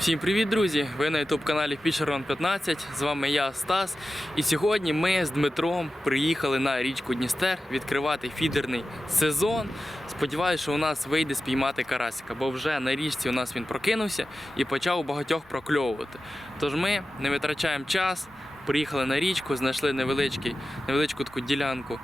Всім привіт, друзі! Ви на youtube каналі Fisherman 15. З вами я, Стас. І сьогодні ми з Дмитром приїхали на річку Дністер відкривати фідерний сезон. Сподіваюся, що у нас вийде спіймати карасика, бо вже на річці у нас він прокинувся і почав у багатьох прокльовувати. Тож ми не витрачаємо час, приїхали на річку, знайшли невеличкий, невеличку таку ділянку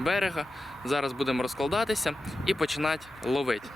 берега. Зараз будемо розкладатися і починати ловити.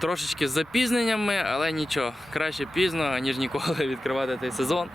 Трошечки з запізненнями, але нічого. Краще пізно, ніж ніколи відкривати цей сезон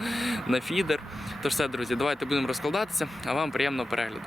на фідер. Тож все, друзі, давайте будемо розкладатися, а вам приємного перегляду.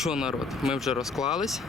Що, народ, ми вже розклались.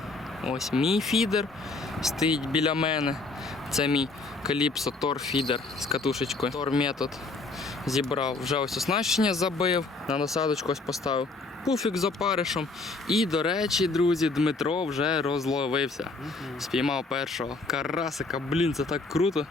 Ось мій фідер стоїть біля мене. Це мій Calypso Tor фідер з катушечкою. Tor метод зібрав. Вже ось оснащення забив, на насадочку ось поставив. Пуфік з опаришем. І, до речі, друзі, Дмитро вже розловився. Спіймав першого карасика. Блін, це так круто.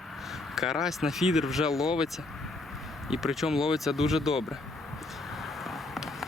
Карась на фідер вже ловиться. І причому ловиться дуже добре.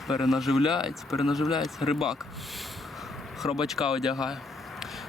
Перенаживляється, перенаживляється. Рибак. Хробачка одягає.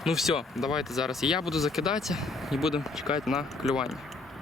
Ну все, давайте зараз і я буду закидатися і будемо чекати на клювання.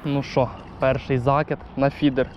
Ну що, перший закид на фідер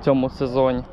в цьому сезоні.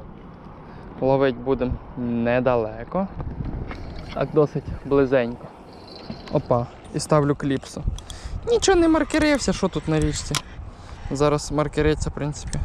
Ловить будемо недалеко. Так досить близенько. Опа, і ставлю кліпсу. Нічого не маркерився, що тут на річці. Зараз маркериться, в принципі.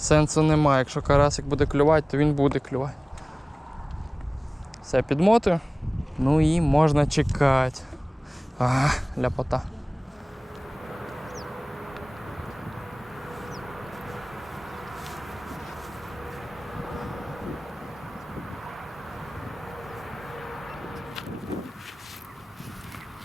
Сенсу немає. Якщо карасик буде клювати, то він буде клювати. Все, підмотую. Ну і можна чекати. А, ляпота.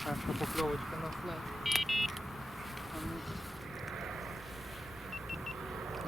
Перша покльовочка на флет.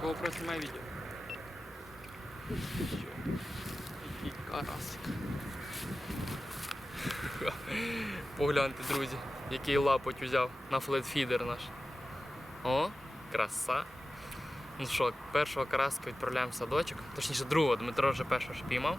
GoPro знімає відео. Який карасик. Погляньте, друзі, який лапоть взяв на флетфідер наш. О, краса. Ну що, першого караска відправляємо в садочок. Точніше, другого Дмитро вже першого ж піймав.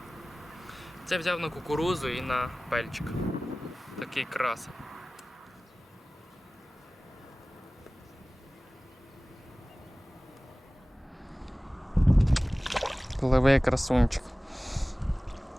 Це взяв на кукурузу і на пельчик. Такий красень. Пливе красунчик.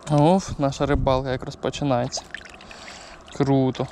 Оф, наша рибалка як розпочинається. Круто.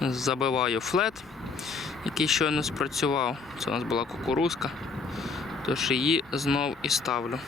Забиваю флет, який щойно спрацював. Це у нас була кукурузка. Тож її знов і ставлю.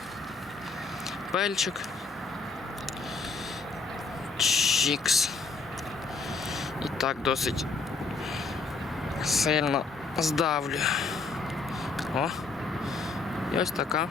Пельчик. Чікс. І так досить сильно здавлю. О! І ось така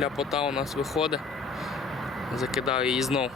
ляпота у нас виходить. Закидаю її знов.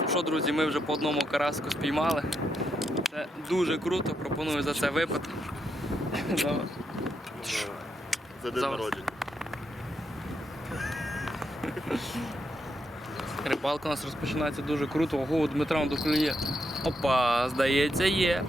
Ну Що, друзі, ми вже по одному караску спіймали. Це дуже круто, пропоную за це випити. За день народження. Рибалка у нас розпочинається дуже круто. Ого, у Дмитра доклює. Опа, здається, є.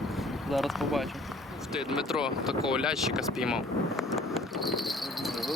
Зараз побачимо. Ух ти, Дмитро такого лящика спіймав.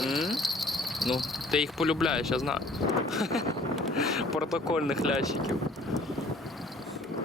М? Ну, ти їх полюбляєш, я знаю. Протокольних лящиків.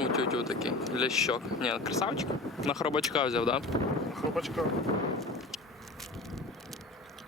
У тютю такий. Лящок. Ні, красавчик. На хробачка взяв, так? Да? Хробачка.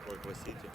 Ой, простите.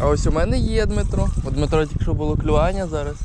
А ось у мене є Дмитро. У Дмитро тільки що було клювання зараз.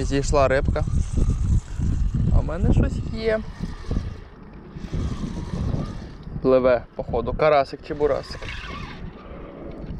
І зійшла рибка. А в мене щось є. Пливе, походу, карасик чи бурасик.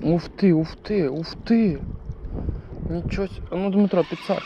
Уф ти, уф ти, уф ти. Нічого. Ну, Дмитро, підсак.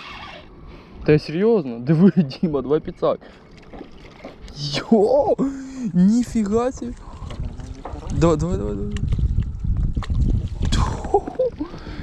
Та серйозно? Диви, Діма, давай підсак. Йо! Ніфіга себе. Давай, давай, давай, давай.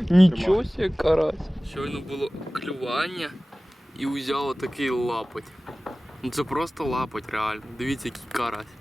Нічого себе карась. Щойно було клювання і узяло такий лапоть. Ну це просто лапоть, реально. Дивіться, який карась.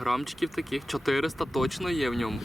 Грамчиків таких 400 точно є в ньому.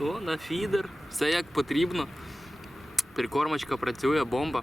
О, на фідер. Все як потрібно. Прикормочка працює, бомба.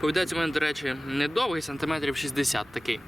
Повідець у мене, до речі, недовгий, сантиметрів 60 такий.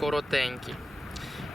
Коротенький.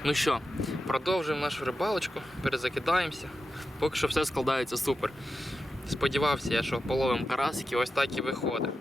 Ну що, продовжуємо нашу рибалочку, перезакидаємося. Поки що все складається супер. Сподівався я, що половим карасики ось так і виходить.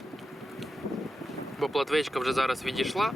Бо платвичка вже зараз відійшла.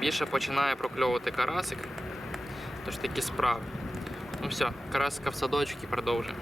Більше починає прокльовувати карасик. Тож такі справи. Ну все, карасика в садочок і продовжуємо.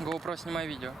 GoPro снимай видео.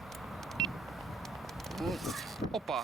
Опа.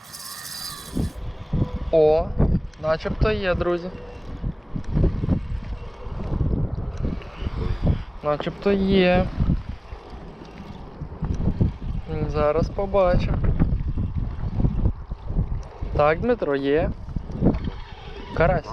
О, начебто є, друзі. Начебто є. Зараз побачимо. Так, Дмитро, є. Карась.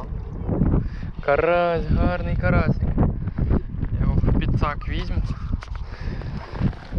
Карась, гарний карасик. Я його в підсак візьму.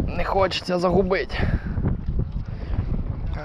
Не хочеться загубити.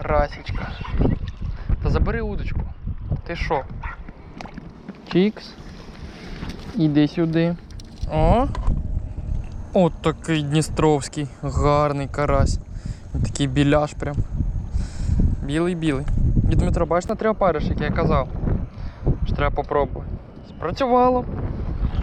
Карасечка. Та забери удочку. Ти що? Чікс. Іди сюди. О. От такий Дністровський, гарний карась. Такий біляш прям. Білий-білий. І Дмитро, бачиш на три опариш, як я казав. Що треба попробувати. Спрацювало.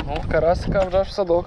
Ну, карасика вже в садок.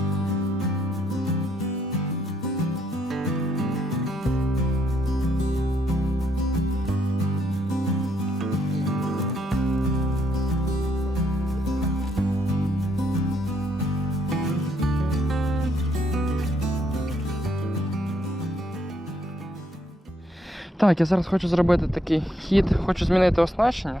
Так, я зараз хочу зробити такий хід, хочу змінити оснащення,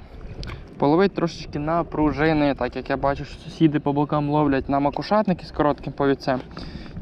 половити трошечки на пружини, так як я бачу, що сусіди по бокам ловлять на макушатники з коротким повідцем,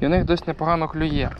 і у них досить непогано клює.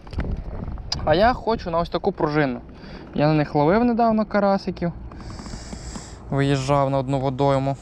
А я хочу на ось таку пружину. Я на них ловив недавно карасиків, виїжджав на одну водойму.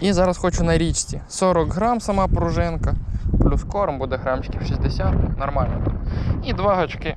І зараз хочу на річці. 40 грам сама пружинка, плюс корм буде грамчиків 60, нормально. І два гачки.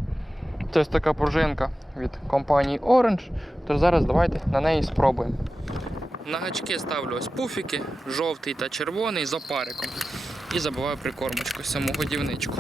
Це ось така пружинка від компанії Orange. Тож зараз давайте на неї спробуємо. На гачки ставлю ось пуфіки, жовтий та червоний з опариком. І забиваю прикормочку, саму годівничку.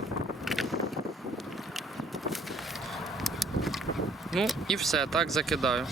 Ну і все, так закидаю.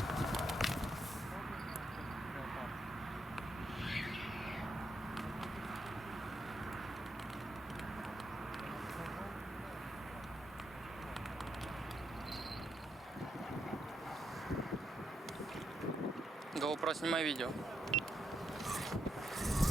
Знімай відео.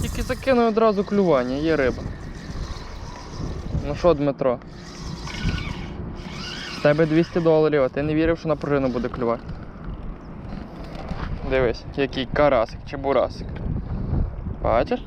Тільки закину одразу клювання, є риба. Ну що, Дмитро? З тебе 200 доларів, а ти не вірив, що на пружину буде клювати. Дивись, який карасик чи бурасик. Бачиш?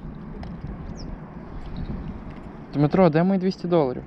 Дмитро, де мої 200 доларів?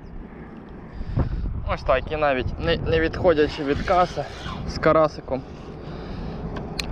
Ось так, і навіть не, не відходячи від каси з карасиком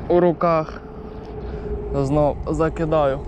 у руках. Знов закидаю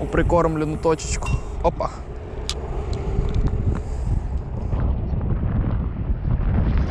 у прикормлену точечку. Опа.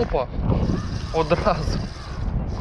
Опа. Одразу.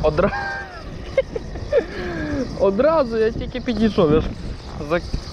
Одразу. Одразу я тільки підійшов. Я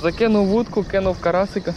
закинув вудку, кинув карасика.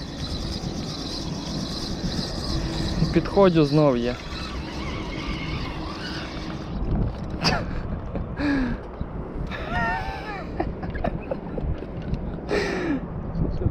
Підходжу знов є.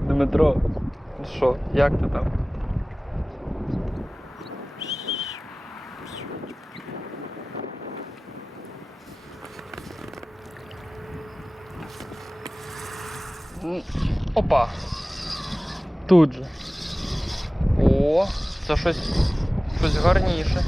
Дмитро, ну що, як ти там? Опа. Тут же. О, це щось, щось гарніше.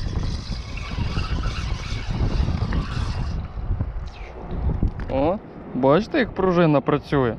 О, бачите, як пружина працює?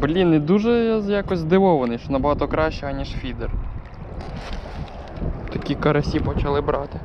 Блін, і дуже я якось здивований, що набагато краще, ніж фідер. Такі карасі почали брати.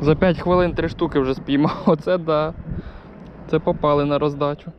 За 5 хвилин 3 штуки вже спіймав. Оце да. Це попали на роздачу.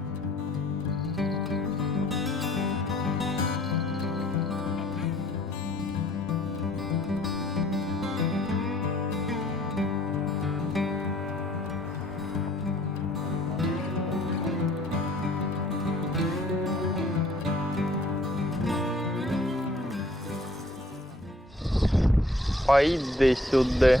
А йди сюди.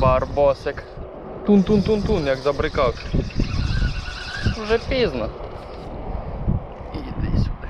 Барбосик. Тун-тун-тун-тун, як забрикався. Вже пізно. Іди сюди.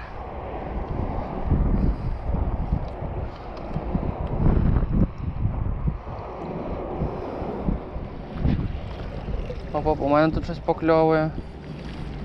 Опа, у мене тут щось покльовує.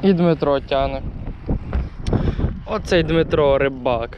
І Дмитро тяне. Оцей Дмитро рибак.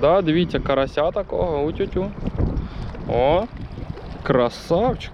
Да, дивіться, карася такого, утю-тю. О, красавчик.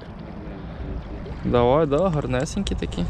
Давай, да, гарнесенький такий.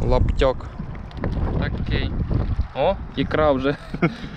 Лаптьок. Такий. О, ікра вже.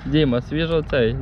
Діма, свіжо цей.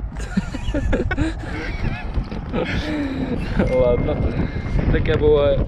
Ладно. Таке буває.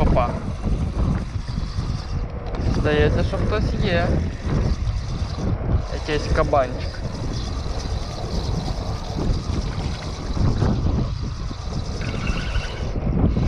Опа. Здається, що хтось є. Якийсь кабанчик.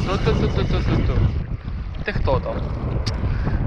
Ту-ту-ту-ту-ту-ту. Ти хто там?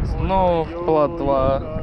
Знов платва.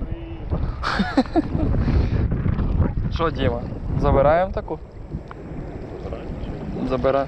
Що, Діма? Забираємо таку? Забирай.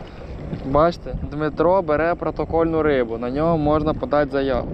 Бачите, Дмитро бере протокольну рибу, на нього можна подати заяву.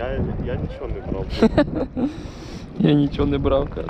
Я, я нічого не брав. Я нічого не брав, каже.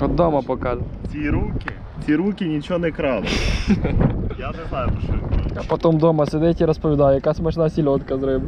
От дома покаже. Ці руки, ці руки нічого не крали. Я не знаю, про що він А потім вдома сидить і розповідає, яка смачна сільотка з риби.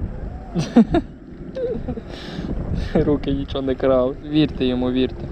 Руки нічого не крав. Вірте йому, вірте.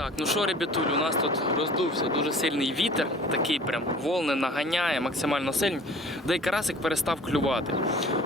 Так, ну що, ребятуль, у нас тут роздувся дуже сильний вітер, такий прям волни наганяє, максимально сильний. Де й карасик перестав клювати.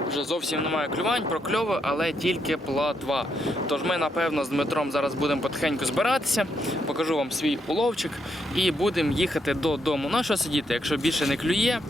Вже зовсім немає клювань, прокльовує, але тільки платва. Тож ми, напевно, з Дмитром зараз будемо потихеньку збиратися, покажу вам свій уловчик і будемо їхати додому. Ну а що сидіти, якщо більше не клює.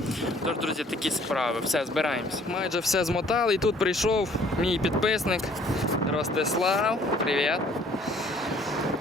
Тож, друзі, такі справи. Все, збираємось. Майже все змотали, і тут прийшов мій підписник Ростислав. Привіт.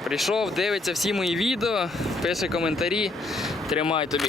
Прийшов, дивиться всі мої відео, пише коментарі. Тримай тобі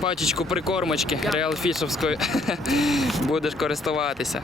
пачечку прикормочки реалфішовської. Будеш користуватися.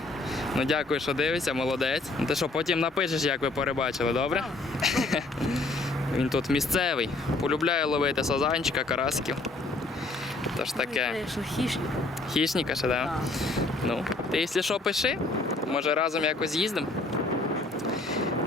Ну дякую, що дивишся, молодець. Ну, Ти що, потім напишеш, як ви перебачили, добре? Він тут місцевий. Полюбляє ловити сазанчика, карасиків. Тож таке. Хищник. Хищника ще, да? Так. Ну, ти якщо що пиши, може разом якось їздимо.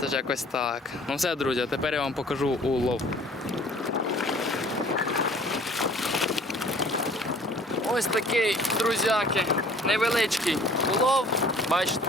Це ж якось так. Ну все, друзі, тепер я вам покажу улов. Ось такий, друзяки, невеличкий улов, бачите.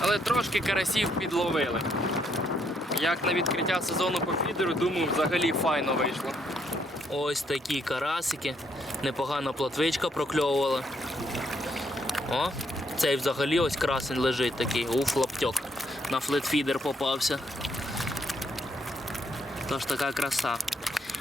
Але трошки карасів підловили. Як на відкриття сезону по фідеру, думаю, взагалі файно вийшло. Ось такі карасики. Непогана платвичка прокльовувала. О, цей взагалі ось красень лежить такий, уф, лаптьок. На флетфідер попався. Тож така краса.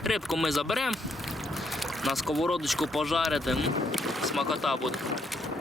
Рибку ми заберемо. На сковородочку пожарити. Смакота буде.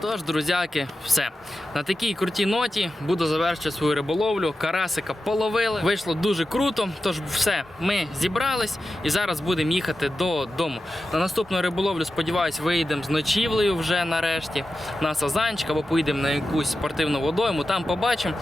Тож, друзяки, все. На такій крутій ноті буду завершити свою риболовлю. Карасика половили. Вийшло дуже круто. Тож все, ми зібрались і зараз будемо їхати додому. На наступну риболовлю, сподіваюсь, вийдемо з ночівлею вже нарешті на сазанчик або поїдемо на якусь спортивну водойму, там побачимо.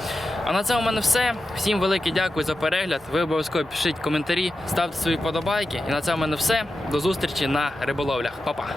А на це у мене все. Всім велике дякую за перегляд. Ви обов'язково пишіть коментарі, ставте свої подобайки. І на це у мене все. До зустрічі на риболовлях. Па-па!